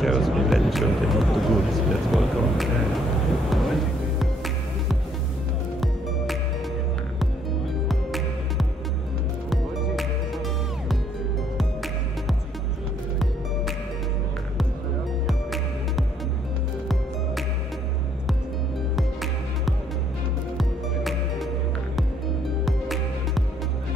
Joe's was let you show them the goods. Welcome.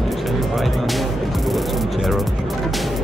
right, actually right now. It's good on